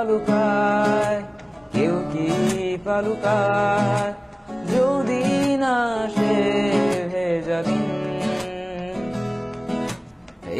বালুকায় কেউ কি পালুকায়? যদি না সে ভেজাদিন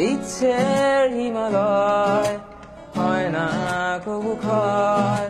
ইচ্ছের হিমালয় হয় না কবু ক্ষয়।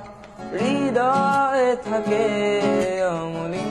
হৃদয়ে থাকে অমলিন।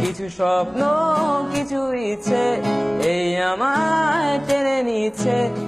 কিছু স্বপ্ন, কিছু ইচ্ছে, এই আমায় টেনে নিচ্ছে।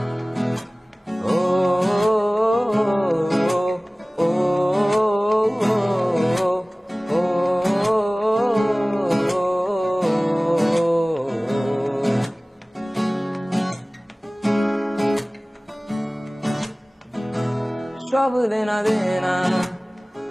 সব দেনা দেনা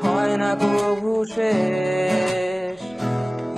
হয় না কবু শেষ।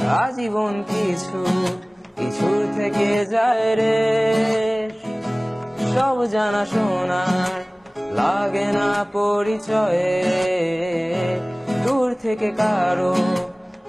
আজীবন কিছু কিছুর থেকে যায় রে। সব জানা শোনার লাগে না পরিচয়ে। দূর থেকে কারও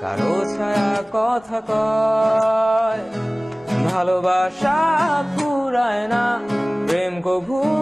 কারও ছায়া কথা কয়। ভালোবাসা ফুরায় না, প্রেম কভু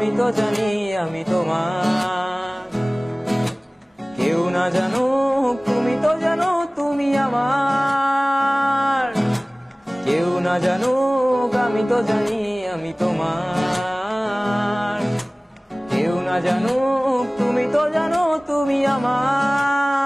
আমি তো জানি, আমি তোমার। কেউ না জানুক, তুমি তো জানো, তুমি আমার। কেউ না জানুক, আমি তো জানি, আমি তোমার। কেউ না জানুক, তুমি তো জানো, তুমি আমার।